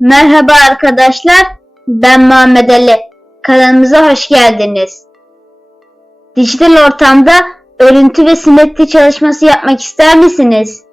Merhaba arkadaşlar, ben Muhammed Ali. Kanalımıza hoş geldiniz. Dijital ortamda örüntü ve simetri çalışması yapmak ister misiniz?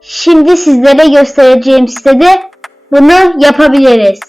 Şimdi sizlere göstereceğim sitede bunu yapabiliriz.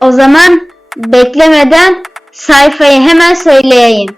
O zaman beklemeden sayfayı hemen söyleyeyim.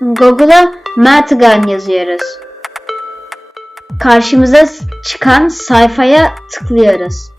Google'a Martigan yazıyoruz karşımıza çıkan sayfaya tıklıyoruz.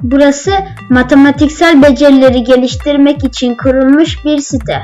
Burası matematiksel becerileri geliştirmek için kurulmuş bir site.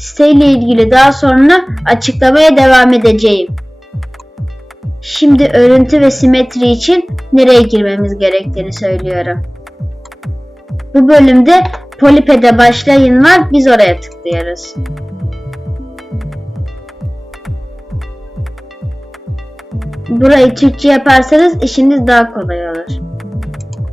Siteyle ilgili daha sonra açıklamaya devam edeceğim. Şimdi örüntü ve simetri için nereye girmemiz gerektiğini söylüyorum. Bu bölümde Polipede başlayın var. Biz oraya tıklıyoruz. Burayı Türkçe yaparsanız işiniz daha kolay olur.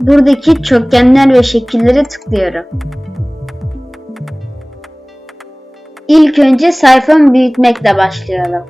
Buradaki çokgenler ve şekillere tıklıyorum. İlk önce sayfamı büyütmekle başlayalım.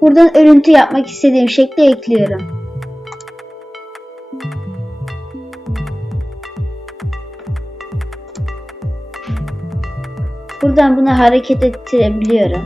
Buradan örüntü yapmak istediğim şekli ekliyorum. Buradan bunu hareket ettirebiliyorum.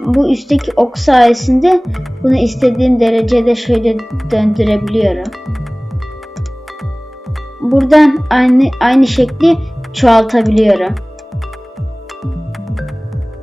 Bu üstteki ok sayesinde bunu istediğim derecede şöyle döndürebiliyorum. Buradan aynı aynı şekli çoğaltabiliyorum.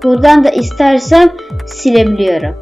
Buradan da istersem silebiliyorum.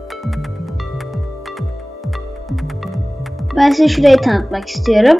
Ben size şurayı tanıtmak istiyorum.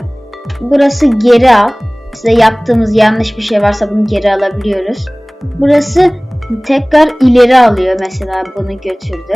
Burası geri al size yaptığımız yanlış bir şey varsa bunu geri alabiliyoruz. Burası tekrar ileri alıyor mesela bunu götürdü.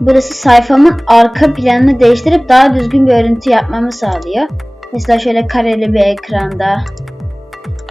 Burası sayfamın arka planını değiştirip daha düzgün bir örüntü yapmamı sağlıyor. Mesela şöyle kareli bir ekranda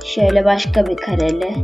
şöyle başka bir kareli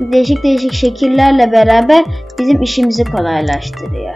değişik değişik şekillerle beraber bizim işimizi kolaylaştırıyor.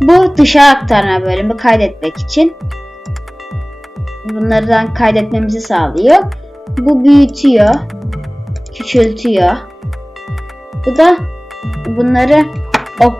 Bu dışa aktarma bölümü kaydetmek için bunlardan kaydetmemizi sağlıyor. Bu büyütüyor, küçültüyor. Bu da bunları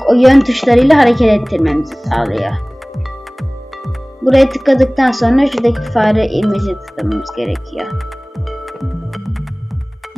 o yön tuşlarıyla hareket ettirmemizi sağlıyor. Buraya tıkladıktan sonra şuradaki fare imajı tıklamamız gerekiyor.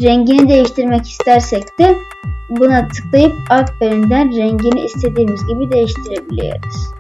Rengini değiştirmek istersek de buna tıklayıp alt bölümden rengini istediğimiz gibi değiştirebiliyoruz.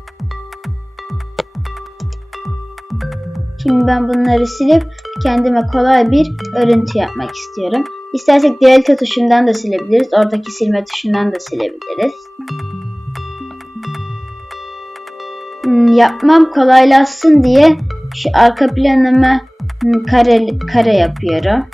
Şimdi ben bunları silip kendime kolay bir örüntü yapmak istiyorum. İstersek delta tuşundan da silebiliriz. Oradaki silme tuşundan da silebiliriz. Hmm, yapmam kolaylaşsın diye şu arka planıma hmm, kare, kare yapıyorum.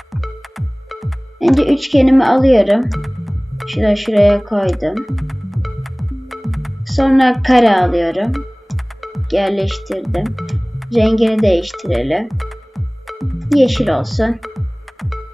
Önce üçgenimi alıyorum. Şuraya şuraya koydum. Sonra kare alıyorum. Yerleştirdim. Rengini değiştirelim. Yeşil olsun.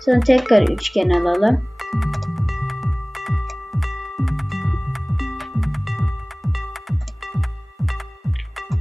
Sonra tekrar üçgen alalım.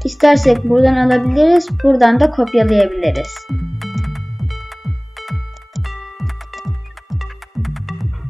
İstersek buradan alabiliriz. Buradan da kopyalayabiliriz.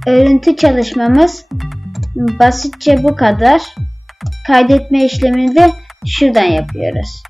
Örüntü çalışmamız basitçe bu kadar. Kaydetme işlemini de şuradan yapıyoruz.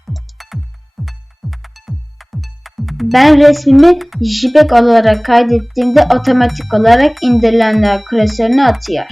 Ben resmimi JPEG olarak kaydettiğimde otomatik olarak indirilenler klasörüne atıyor.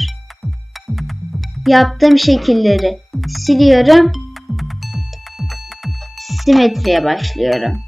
Yaptığım şekilleri siliyorum. Simetriye başlıyorum.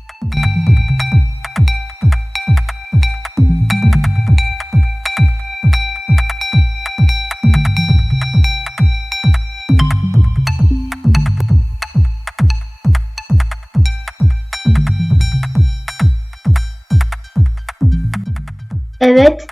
Evet.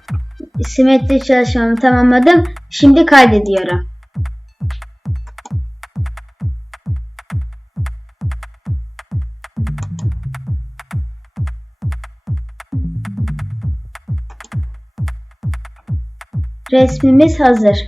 Simetri çalışmamı tamamladım. Şimdi kaydediyorum. Resmimiz hazır.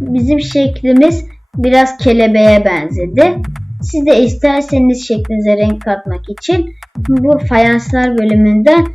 Bizim şeklimiz biraz kelebeğe benzedi. Siz de isterseniz şeklinize renk katmak için bu fayanslar bölümünden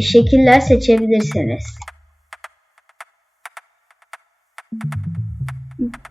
şekiller seçebilirsiniz.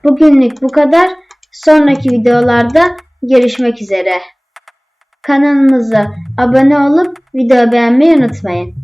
Bugünlük bu kadar. Sonraki videolarda görüşmek üzere. Kanalımıza abone olup video beğenmeyi unutmayın.